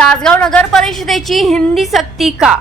तासगाव नगर परिषदेची हिंदी सक्ती का?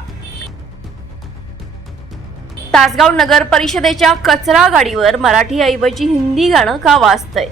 तासगाव नगर परिषदेच्या कचरा गाडीवर मराठी ऐवजी हिंदी गाणं का वाजतंय?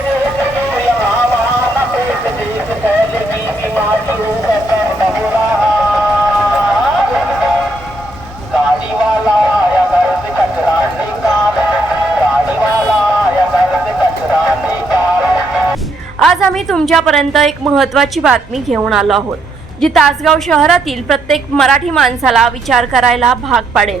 आज आम्ही तुमच्यापर्यंत एक महत्त्वाची बातमी घेऊन आलो आहोत जी तासगाव शहरातील प्रत्येक मराठी माणसाला विचार करायला भाग पाडेल.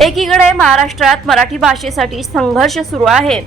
एकीकडे महाराष्ट्रात मराठी भाषेसाठी संघर्ष सुरू आहे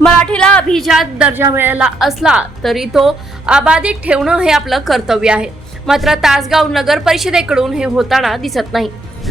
मराठीला अभिजात दर्जा मिळाला असला तरी तो अबाधित ठेवणं हे आपलं कर्तव्य आहे. मात्र तासगाव नगर परिषदेकडून हे होताना दिसत नाही.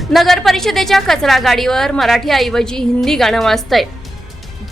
नगर परिषदेच्या कचरा गाडीवर मराठी ऐवजी हिंदी गाणं वाजतंय.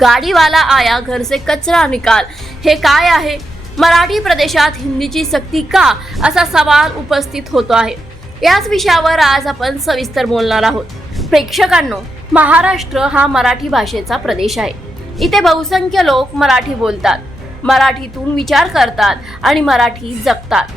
गाडीवाला आया घर से कचरा निकाल हे काय आहे? मराठी प्रदेशात हिंदीची सक्ती का? असा सवाल उपस्थित होतो आहे. याच विषयावर आज आपण सविस्तर बोलणार आहोत. प्रेक्षकांनो महाराष्ट्र हा मराठी भाषेचा प्रदेश आहे. इथे बहुसंख्य लोक मराठी बोलतात. मराठीतून विचार करतात आणि मराठी जगतात.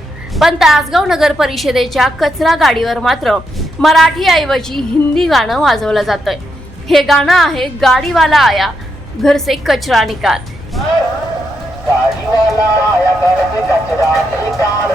पण तासगाव नगर परिषदेच्या कचरा गाडीवर मात्र मराठीऐवजी हिंदी गाणं वाजवलं जातंय. हे गाणं आहे गाडीवाला आया घर से कचरा निकाल. गाडीवाला आया घर से कचरा निकाल.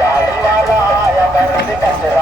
गाडीवाला आया घर से कचरा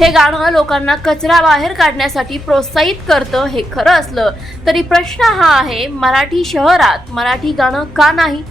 हे गाणं लोकांना कचरा बाहेर काढण्यासाठी प्रोत्साहित करतं हे खरं असलं तरी प्रश्न हा आहे मराठी शहरात मराठी गाणं का नाही?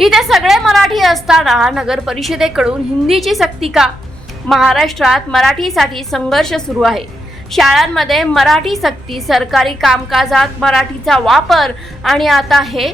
इथे सगळे मराठी असताना नगर परिषदेकडून हिंदीची सक्ती का? महाराष्ट्रात मराठीसाठी संघर्ष सुरू आहे. शाळांमध्ये मराठी सक्ती सरकारी कामकाजात मराठीचा वापर आणि आता हे?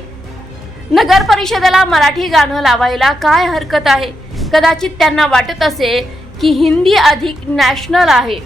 नगर परिषदेला मराठी गाणं लावायला काय हरकत आहे? कदाचित त्यांना वाटत असेल की हिंदी अधिक नॅशनल आहे.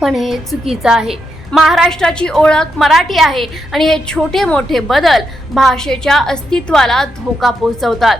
पण हे चुकीचं आहे. महाराष्ट्राची ओळख मराठी आहे आणि हे छोटे मोठे बदल भाषेच्या अस्तित्वाला धोका पोहोचवतात.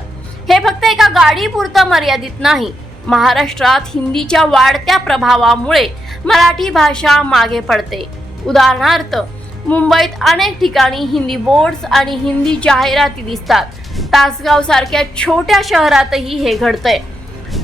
हे फक्त एका गाडीपुरतं मर्यादित नाही. महाराष्ट्रात हिंदीच्या वाढत्या प्रभावामुळे मराठी भाषा मागे पडते. उदाहरणार्थ मुंबईत अनेक ठिकाणी हिंदी बोर्ड्स आणि हिंदी जाहिराती दिसतात. तासगाव सारख्या छोट्या शहरातही हे घडतंय.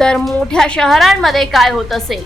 तर मोठ्या शहरांमध्ये काय होत असेल?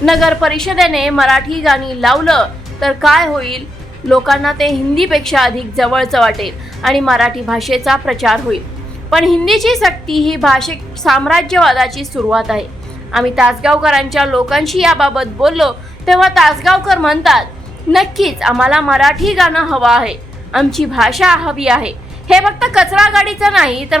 नगर परिषदेने मराठी गाणी लावलं तर काय होईल? लोकांना ते हिंदीपेक्षा अधिक जवळचं वाटेल आणि मराठी भाषेचा प्रचार होईल. पण हिंदीची सक्ती ही भाषिक साम्राज्यवादाची सुरुवात आहे. आम्ही तासगावकरांच्या लोकांशी याबाबत बोललो तेव्हा तासगावकर म्हणतात नक्कीच आम्हाला मराठी गाणं हवं आहे. आमची भाषा हवी आहे. हे फक्त कचरा गाडीचं नाही तर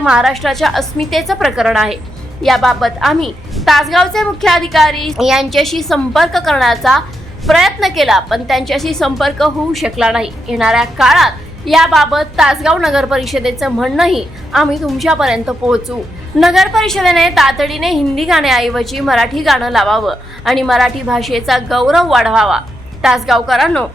महाराष्ट्राच्या अस्मितेचं प्रकरण आहे. याबाबत आम्ही तासगावचे मुख्य अधिकारी यांच्याशी संपर्क करण्याचा प्रयत्न केला पण त्यांच्याशी संपर्क होऊ शकला नाही. येणाऱ्या काळात याबाबत तासगाव नगर परिषदेचं म्हणणंही आम्ही तुमच्यापर्यंत पोहोचू. नगर परिषदेने तातडीने हिंदी गाण्याऐवजी मराठी गाणं लावावं आणि मराठी भाषेचा गौरव वाढवावा. तासगावकरांनो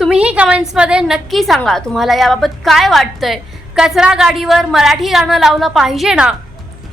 तुम्हीही कमेंट्समध्ये नक्की सांगा तुम्हाला याबाबत काय वाटतंय? कचरा गाडीवर मराठी गाणं लावलं पाहिजे ना?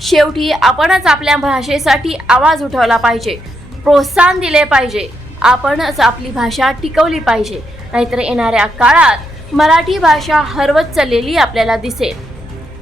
शेवटी आपणच आपल्या भाषेसाठी आवाज उठवला पाहिजे प्रोत्साहन दिले पाहिजे आपणच आपली भाषा टिकवली पाहिजे. नाहीतर येणाऱ्या काळात मराठी भाषा हरवत चाललेली आपल्याला दिसेल.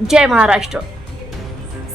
जय महाराष्ट्र.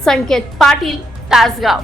संकेत पाटील तासगाव.